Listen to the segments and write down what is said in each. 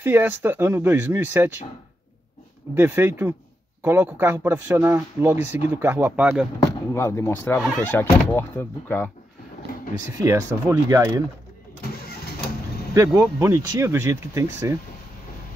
Fiesta, ano 2007, defeito, coloca o carro para funcionar, logo em seguida o carro apaga. Vamos lá demonstrar, vamos fechar aqui a porta do carro, esse Fiesta. Vou ligar ele. Pegou bonitinho do jeito que tem que ser.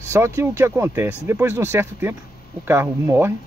Só que o que acontece? Depois de um certo tempo, o carro morre,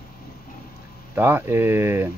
tá? É...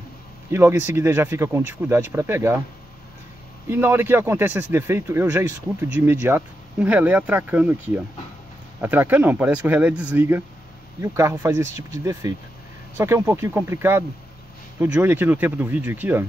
E logo em seguida já fica com dificuldade para pegar. E na hora que acontece esse defeito, eu já escuto de imediato um relé atracando aqui, ó. Atracando não, parece que o relé desliga e o carro faz esse tipo de defeito. Só que é um pouquinho complicado. Tô de olho aqui no tempo do vídeo aqui, ó.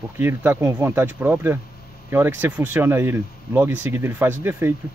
Porque ele tá com vontade própria. Tem hora que você funciona ele, logo em seguida ele faz o defeito.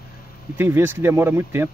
E tem vezes que demora muito tempo.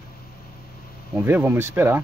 Vamos ver, vamos esperar.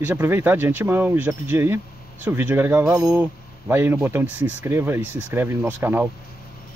E já aproveitar de antemão e já pedir aí, se o vídeo agregar valor, vai aí no botão de se inscreva e se inscreve no nosso canal.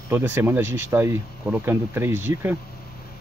Toda semana a gente está aí colocando três dicas.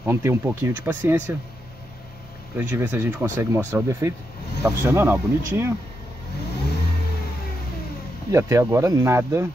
Vamos ter um pouquinho de paciência. Pra gente ver se a gente consegue mostrar o defeito. Tá funcionando, ó, bonitinho. E até agora nada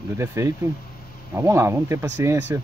do defeito. Mas vamos lá, vamos ter paciência.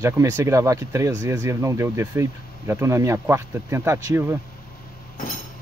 Já comecei a gravar aqui três vezes e ele não deu defeito. Já estou na minha quarta tentativa.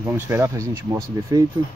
Vamos esperar para a gente mostrar o defeito.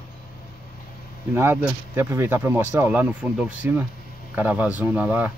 E nada, até aproveitar para mostrar, ó, lá no fundo da oficina, caravazona lá,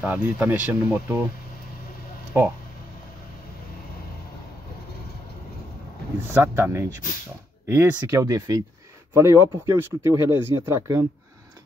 tá ali, tá mexendo no motor. Ó. Exatamente, pessoal. Esse que é o defeito. Falei ó porque eu escutei o relézinho atracando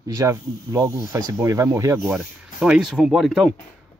e já logo ser bom, ele vai morrer agora. Então é isso, vamos embora então.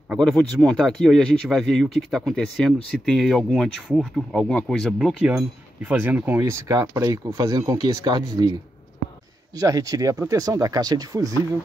Agora eu vou desmontar aqui ó, e a gente vai ver o que está acontecendo, se tem aí algum antifurto, alguma coisa bloqueando e fazendo com esse carro, para fazendo com que esse carro desligue. Já retirei a proteção da caixa de fusível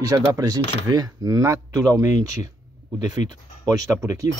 e já dá para a gente ver naturalmente o defeito pode estar por aqui.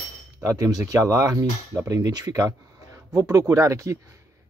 Tá? Temos aqui alarme, dá para identificar. Vou procurar aqui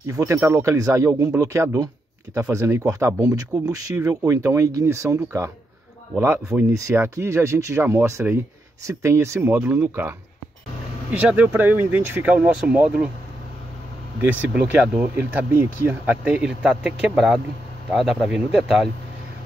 e vou tentar localizar aí algum bloqueador que está fazendo aí cortar a bomba de combustível ou então a ignição do carro. Vou lá, vou iniciar aqui e a gente já mostra aí se tem esse módulo no carro. E já deu para eu identificar o nosso módulo desse bloqueador. Ele está bem aqui, até ele está até quebrado, tá? Dá para ver no detalhe.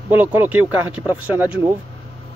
Coloquei o carro aqui para funcionar de novo,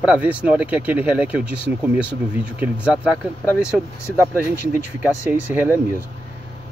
para ver se na hora que aquele relé que eu disse no começo do vídeo que ele desatraca, para ver se, eu, se dá para a gente identificar se é esse relé mesmo.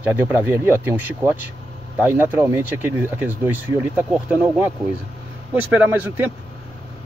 Já deu para ver ali, ó, tem um chicote, tá? E naturalmente aquele, aqueles dois fios ali tá cortando alguma coisa. Vou esperar mais um tempo.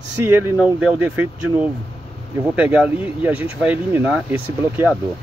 Se ele não der o defeito de novo, eu vou pegar ali e a gente vai eliminar esse bloqueador.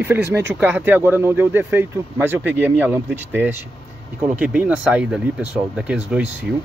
Infelizmente o carro até agora não deu defeito, mas eu peguei a minha lâmpada de teste e coloquei bem na saída ali, pessoal, daqueles dois fios,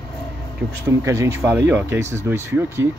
que eu costumo que a gente fala aí, ó, que é esses dois fios aqui,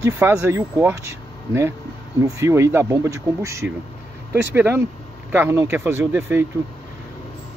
que faz aí o corte, né, no fio aí da bomba de combustível. Estou esperando, o carro não quer fazer o defeito,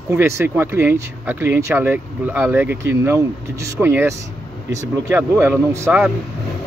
conversei com a cliente, a cliente alega, alega que não, que desconhece esse bloqueador, ela não sabe.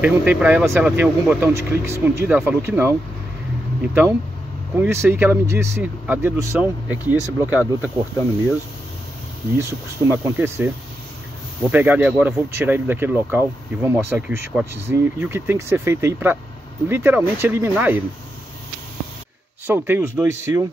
Perguntei para ela se ela tem algum botão de clique escondido, ela falou que não. Então, com isso aí que ela me disse, a dedução é que esse bloqueador está cortando mesmo. E isso costuma acontecer. Vou pegar ali agora, vou tirar ele daquele local e vou mostrar aqui o chicotezinho e o que tem que ser feito aí para literalmente eliminar ele. Soltei os dois fios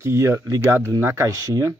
que ia ligado na caixinha.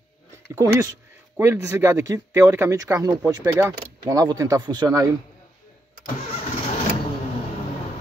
E com isso, com ele desligado aqui, teoricamente o carro não pode pegar. Vamos lá, vou tentar funcionar ele.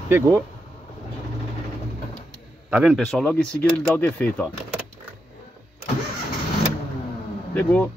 Pegou. Tá vendo, pessoal? Logo em seguida ele dá o defeito, ó. Pegou.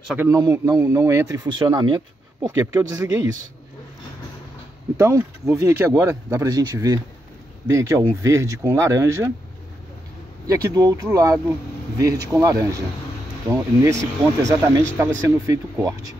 Só que ele não, não, não entra em funcionamento. Por quê? Porque eu desliguei isso. Então, vou vir aqui agora. Dá pra gente ver bem aqui, ó. Um verde com laranja. E aqui do outro lado, verde com laranja. Então, nesse ponto exatamente estava sendo feito o corte.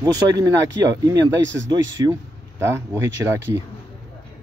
Vou só eliminar aqui, ó. Emendar esses dois fios, tá? Vou retirar aqui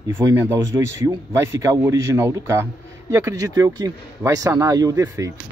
e vou emendar os dois fios, vai ficar o original do carro. E acredito eu que vai sanar aí o defeito.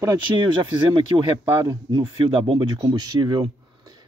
Prontinho, já fizemos aqui o reparo no fio da bomba de combustível.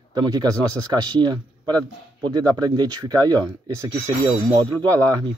Estamos aqui com as nossas caixinhas para poder dar para identificar aí, ó. Esse aqui seria o módulo do alarme.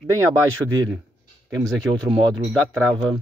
Bem abaixo dele, temos aqui outro módulo da trava.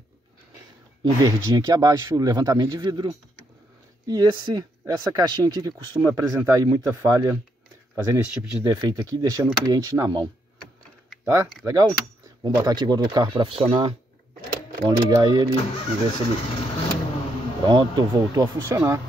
Um verdinho aqui abaixo, levantamento de vidro. E esse, essa caixinha aqui que costuma apresentar aí muita falha, fazendo esse tipo de defeito aqui, deixando o cliente na mão. Tá? Legal? Vamos botar aqui agora o carro para funcionar. Vamos ligar ele, vamos ver se ele... Pronto, voltou a funcionar.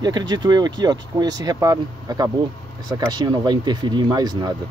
E acredito eu aqui, ó, que com esse reparo acabou. Essa caixinha não vai interferir em mais nada.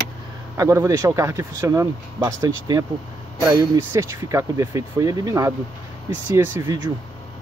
Agora eu vou deixar o carro aqui funcionando bastante tempo para eu me certificar que o defeito foi eliminado E se esse vídeo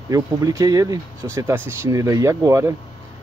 eu publiquei ele, se você está assistindo ele aí agora,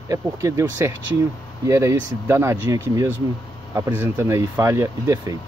é porque deu certinho e era esse danadinho aqui mesmo, apresentando aí falha e defeito.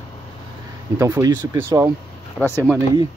Então foi isso, pessoal, para a semana aí.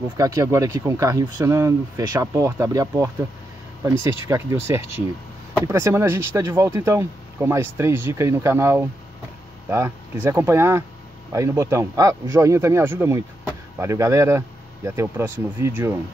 Vou ficar aqui agora aqui com o carrinho funcionando, fechar a porta, abrir a porta, para me certificar que deu certinho. E para a semana a gente está de volta então, com mais três dicas aí no canal, tá? Quiser acompanhar, aí no botão. Ah, o joinha também ajuda muito. Valeu, galera, e até o próximo vídeo.